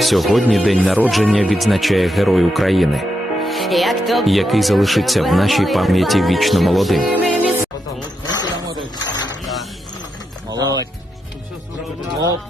Сьогодні день народження відзначає Герой України, який залишиться в нашій пам'яті вічно молодим.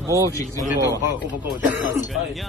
Вовчик из Львова.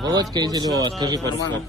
Володька из Львова, скажи пару слов.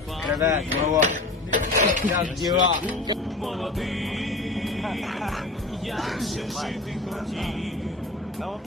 Как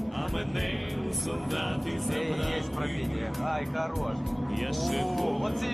дела? Есть пропитие. Ай, хорош. Я О, вот це.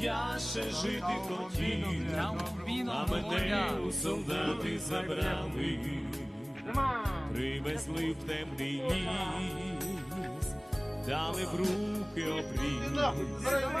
Я ще жити хотів, а мене у солдати забрали, привезли в темний ліс, дали в руки обріз,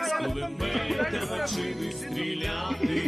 з кулемета навчили стріляти,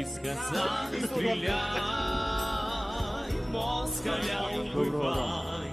і сказали стріляй, москаля вбивай,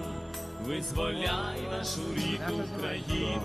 визволяй нашу рідну країну.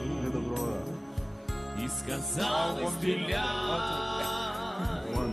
І сказали стріляй,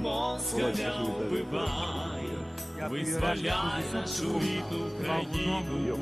москаля вбивай, визволяй нашу рідну країну.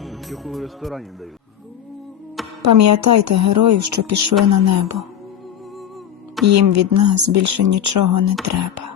Пам'ятайте героїв, що пішли на небо. Їм від нас більше нічого не треба.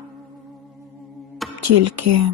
Тільки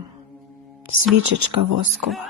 свічечка воскова.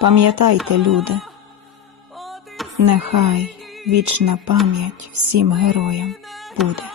Пам'ятайте, люди, нехай вічна пам'ять всім героям буде.